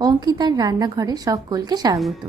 অঙ্কিতার রান্নাঘরে সকলকে স্বাগত।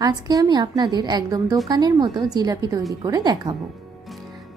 আজকে আমি আপনাদের একদম দোকানের মতো জিলাপি তৈরি করে দেখাবো।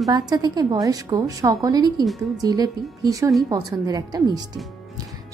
বাচ্চা থেকে বয়স্ক সকলেরই কিন্তু জিলেপি ভীষণই পছন্দের একটা মিষ্টি।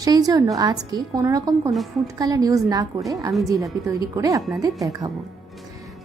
সেই জন্য আজকে কোনো রকম কোনো ফুড কালার ইউজ না করে আমি জিলাপি তৈরি করে আপনাদের দেখাবো।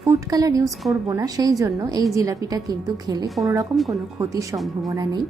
ফুড কালার ইউজ করব না, সেই জন্য এই জিলাপিটা কিন্তু খেলে কোনো রকম কোনো ক্ষতির সম্ভাবনা নেই।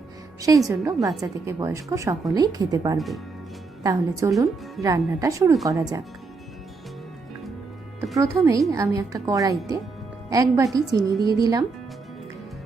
সেই জন্য বাচ্চা থেকে বয়স্ক সকলেই খেতে পারবে। তাহলে চলুন রান্নাটা শুরু করা যাক। তো প্রথমেই আমি একটা কড়াইতে এক বাটি চিনি দিয়ে দিলাম।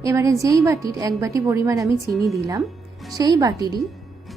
এবারে যেই বাটির এক বাটি পরিমাণ আমি চিনি দিলাম, সেই বাটিরই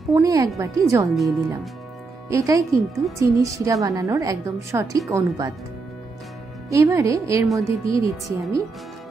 পনে এক বাটি জল দিয়ে দিলাম। এটাই কিন্তু চিনির শিরা বানানোর একদম সঠিক অনুপাত। এবারে এর মধ্যে দিয়ে দিচ্ছি আমি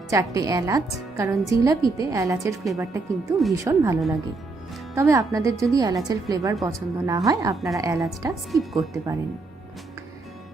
চারটে এলাচ, কারণ জিলাপিতে এলাচের ফ্লেভারটা কিন্তু ভীষণ ভালো লাগে। তবে আপনাদের যদি এলাচের ফ্লেভার পছন্দ না হয়, আপনারা এলাচটা স্কিপ করতে পারেন।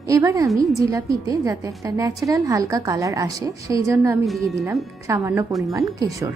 এবার আমি জিলাপিতে যাতে একটা ন্যাচারাল হালকা কালার আসে, সেই জন্য আমি দিয়ে দিলাম সামান্য পরিমাণ কেশর।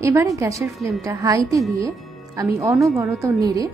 এবারে গ্যাসের ফ্লেমটা হাইতে দিয়ে আমি অনবরত নেড়ে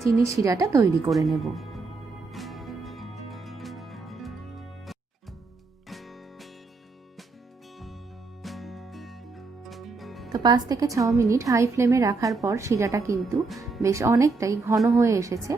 চিনি শিরাটা তৈরি করে নেব। তো পাঁচ থেকে ছ মিনিট হাই ফ্লেমে রাখার পর শিরাটা কিন্তু বেশ অনেকটাই ঘন হয়ে এসেছে।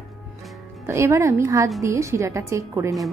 তো এবার আমি হাত দিয়ে শিরাটা চেক করে নেব।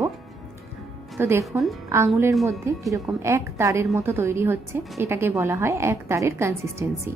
তো দেখুন, আঙুলের মধ্যে কীরকম এক তারের মতো তৈরি হচ্ছে। এটাকে বলা হয় এক তারের কনসিস্টেন্সি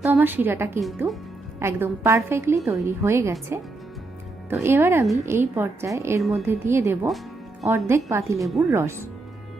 তো আমার শিরাটা কিন্তু একদম পারফেক্টলি তৈরি হয়ে গেছে। তো এবার আমি এই পর্যায়ে এর মধ্যে দিয়ে দেব অর্ধেক পাতিলেবুর রস।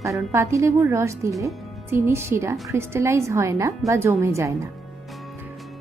কারণ পাতিলেবুর রস দিলে চিনির শিরা ক্রিস্টালাইজ হয় না বা জমে যায় না।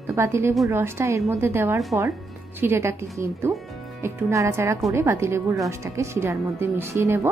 তো পাতিলেবুর রসটা এর মধ্যে দেওয়ার পর শিরাটাকে কিন্তু একটু নাড়াচাড়া করে পাতিলেবুর রসটাকে শিরার মধ্যে মিশিয়ে নেব।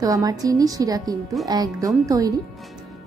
তো আমার চিনি, শিরা কিন্তু একদম তৈরি।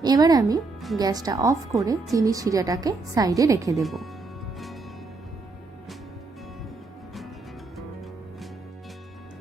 এবার আমি গ্যাসটা অফ করে চিনি, শিরাটাকে সাইডে রেখে দেবো।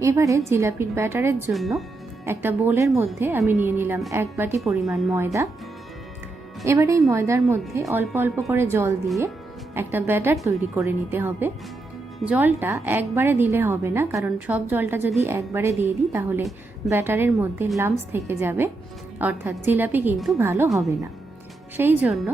এবারে জিলাপির ব্যাটারের জন্য একটা বোলের মধ্যে আমি নিয়ে নিলাম এক বাটি পরিমাণ ময়দা। এবারে এই ময়দার মধ্যে অল্প অল্প করে জল দিয়ে একটা ব্যাটার তৈরি করে নিতে হবে। জলটা একবারে দিলে হবে না, কারণ সব জলটা যদি একবারে দিয়ে দিই তাহলে ব্যাটারের মধ্যে লাম্পস থেকে যাবে, অর্থাৎ জিলাপি কিন্তু ভালো হবে না। সেই জন্য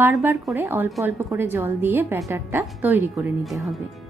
বারবার করে অল্প অল্প করে জল দিয়ে ব্যাটারটা তৈরি করে নিতে হবে।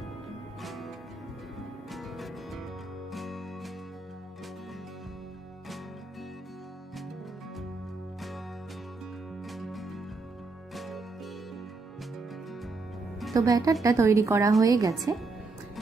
তো ব্যাটারটা তৈরি করা হয়ে গেছে।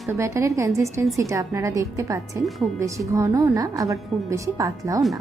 তো ব্যাটারের কনসিস্টেন্সিটা আপনারা দেখতে পাচ্ছেন, খুব বেশি ঘনও না, আবার খুব বেশি পাতলাও না।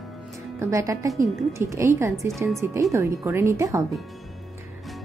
তো ব্যাটারটা কিন্তু ঠিক এই কনসিস্টেন্সিতেই তৈরি করে নিতে হবে।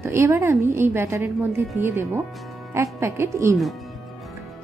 তো এবার আমি এই ব্যাটারের মধ্যে দিয়ে দেব এক প্যাকেট ইনো।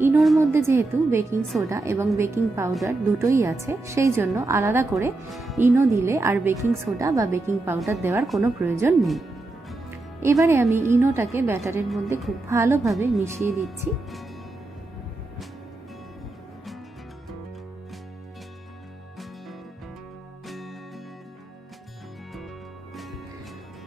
ইনোর মধ্যে যেহেতু বেকিং সোডা এবং বেকিং পাউডার দুটোই আছে, সেই জন্য আলাদা করে ইনো দিলে আর বেকিং সোডা বা বেকিং পাউডার দেওয়ার কোনো প্রয়োজন নেই। এবারে আমি ইনোটাকে ব্যাটারের মধ্যে খুব ভালোভাবে মিশিয়ে দিচ্ছি।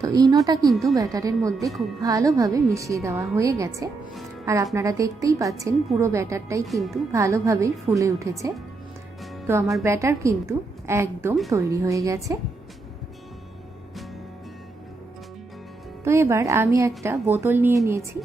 তো ইনোটা কিন্তু ব্যাটারের মধ্যে খুব ভালোভাবে মিশিয়ে দেওয়া হয়ে গেছে। আর আপনারা দেখতেই পাচ্ছেন, পুরো ব্যাটারটাই কিন্তু ভালোভাবেই ফুলে উঠেছে। তো আমার ব্যাটার কিন্তু একদম তৈরি হয়ে গেছে। তো এবার আমি একটা বোতল নিয়ে নিয়েছি।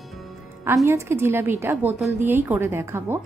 আমি আজকে জিলাপিটা বোতল দিয়েই করে দেখাবো।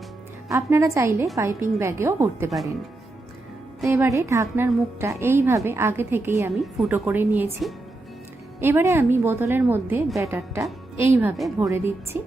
আপনারা চাইলে পাইপিং ব্যাগেও করতে পারেন। তো এবারে ঢাকনার মুখটা এইভাবে আগে থেকেই আমি ফুটো করে নিয়েছি। এবারে আমি বোতলের মধ্যে ব্যাটারটা এইভাবে ভরে দিচ্ছি।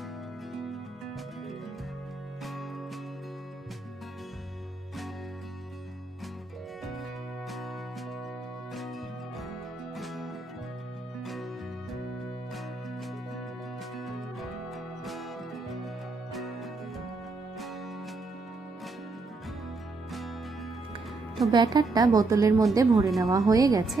তো ব্যাটারটা বোতলের মধ্যে ভরে নেওয়া হয়ে গেছে।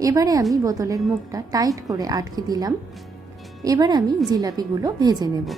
এবারে আমি বোতলের মুখটা টাইট করে আটকে দিলাম। এবার আমি জিলাপিগুলো ভেজে নেব।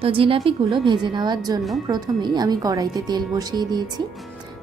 তো জিলাপিগুলো ভেজে নেওয়ার জন্য প্রথমেই আমি কড়াইতে তেল বসিয়ে দিয়েছি।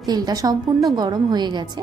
তেলটা সম্পূর্ণ গরম হয়ে গেছে।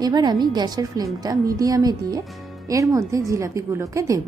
এবার আমি গ্যাসের ফ্লেমটা মিডিয়ামে দিয়ে এর মধ্যে জিলাপিগুলোকে দেব।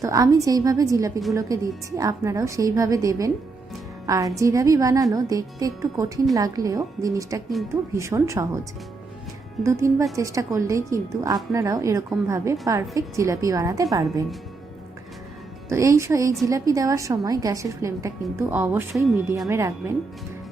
তো আমি যেইভাবে জিলাপিগুলোকে দিচ্ছি, আপনারাও সেইভাবে দেবেন। আর জিলাপি বানানো দেখতে একটু কঠিন লাগলেও জিনিসটা কিন্তু ভীষণ সহজ। দু তিনবার চেষ্টা করলেই কিন্তু আপনারাও এরকমভাবে পারফেক্ট জিলাপি বানাতে পারবেন। তো এই এই জিলাপি দেওয়ার সময় গ্যাসের ফ্লেমটা কিন্তু অবশ্যই মিডিয়ামে রাখবেন।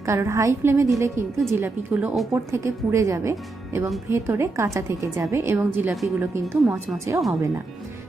কারণ হাই ফ্লেমে দিলে কিন্তু জিলাপিগুলো ওপর থেকে পুড়ে যাবে এবং ভেতরে কাঁচা থেকে যাবে এবং জিলাপিগুলো কিন্তু মচমচেও হবে না।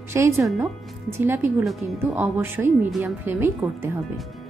সেই জন্য জিলাপিগুলো কিন্তু অবশ্যই মিডিয়াম ফ্লেমেই করতে হবে।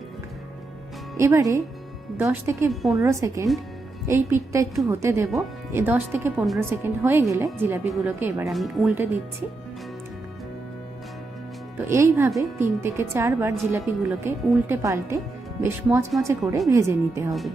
এবারে দশ থেকে পনেরো সেকেন্ড এই পিঠটা একটু হতে দেব। এ দশ থেকে পনেরো সেকেন্ড হয়ে গেলে জিলাপিগুলোকে এবার আমি উল্টে দিচ্ছি। তো এইভাবে তিন থেকে চারবার জিলাপিগুলোকে উল্টে পাল্টে বেশ মচমচে করে ভেজে নিতে হবে।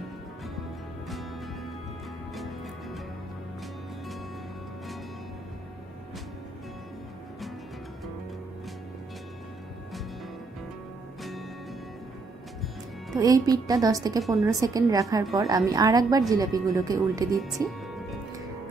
তো এই পিঠটা দশ থেকে পনেরো সেকেন্ড রাখার পর আমি আর একবার জিলাপিগুলোকে উল্টে দিচ্ছি।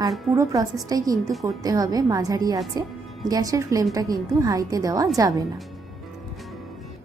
আর পুরো প্রসেসটাই কিন্তু করতে হবে, মাঝারি আছে। গ্যাসের ফ্লেমটা কিন্তু হাইতে দেওয়া যাবে না।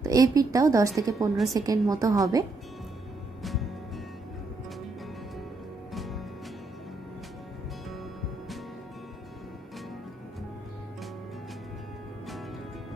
তো এই পিঠটাও দশ থেকে পনেরো সেকেন্ড মতো হবে।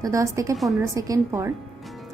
তো দশ থেকে পনেরো সেকেন্ড পর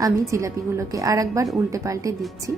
আমি জিলাপিগুলোকে আর একবার উল্টে পাল্টে দিচ্ছি।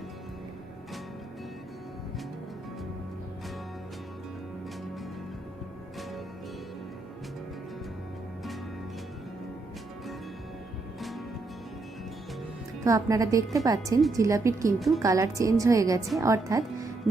তো আপনারা দেখতে পাচ্ছেন, জিলাপির কিন্তু কালার চেঞ্জ হয়ে গেছে, অর্থাৎ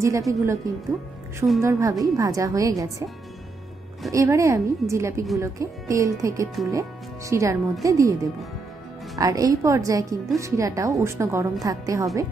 জিলাপিগুলো কিন্তু সুন্দরভাবেই ভাজা হয়ে গেছে। তো এবারে আমি জিলাপিগুলোকে তেল থেকে তুলে শিরার মধ্যে দিয়ে দেব। আর এই পর্যায়ে কিন্তু শিরাটাও উষ্ণ গরম থাকতে হবে।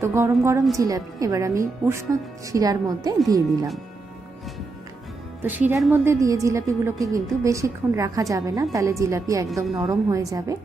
তো গরম গরম জিলাপি এবার আমি উষ্ণ শিরার মধ্যে দিয়ে দিলাম। তো শিরার মধ্যে দিয়ে জিলাপিগুলোকে কিন্তু বেশিক্ষণ রাখা যাবে না, তাহলে জিলাপি একদম নরম হয়ে যাবে।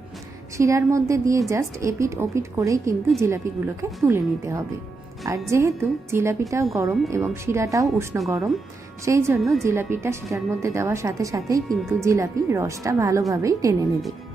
শিরার মধ্যে দিয়ে জাস্ট এপিট ওপিট করেই কিন্তু জিলাপিগুলোকে তুলে নিতে হবে। আর যেহেতু জিলাপিটাও গরম এবং শিরাটাও উষ্ণ গরম, সেই জন্য জিলাপিটা শিরার মধ্যে দেওয়ার সাথে সাথেই কিন্তু জিলাপি রসটা ভালোভাবেই টেনে নেবে।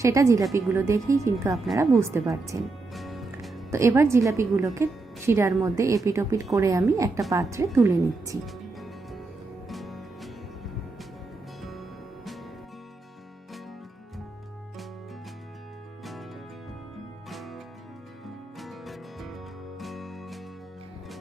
সেটা জিলাপিগুলো দেখেই কিন্তু আপনারা বুঝতে পারছেন। তো এবার জিলাপিগুলোকে শিরার মধ্যে এপিট ওপিট করে আমি একটা পাত্রে তুলে নিচ্ছি।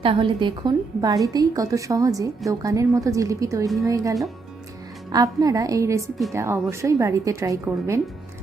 তাহলে দেখুন, বাড়িতেই কত সহজে দোকানের মতো জিলিপি তৈরি হয়ে গেল। আপনারা এই রেসিপিটা অবশ্যই বাড়িতে ট্রাই করবেন।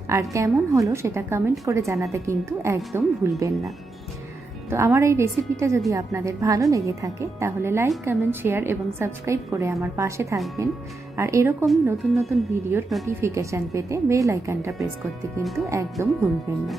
আর কেমন হলো সেটা কমেন্ট করে জানাতে কিন্তু একদম ভুলবেন না। তো আমার এই রেসিপিটা যদি আপনাদের ভালো লেগে থাকে, তাহলে লাইক কমেন্ট শেয়ার এবং সাবস্ক্রাইব করে আমার পাশে থাকবেন। আর এরকমই নতুন নতুন ভিডিওর নোটিফিকেশান পেতে বেল আইকনটা প্রেস করতে কিন্তু একদম ভুলবেন না।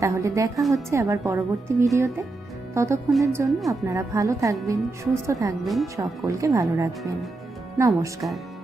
তাহলে দেখা হচ্ছে আবার পরবর্তী ভিডিওতে ততক্ষণের জন্য আপনারা ভালো থাকবেন, সুস্থ থাকবেন, সকলকে ভালো রাখবেন। নমস্কার।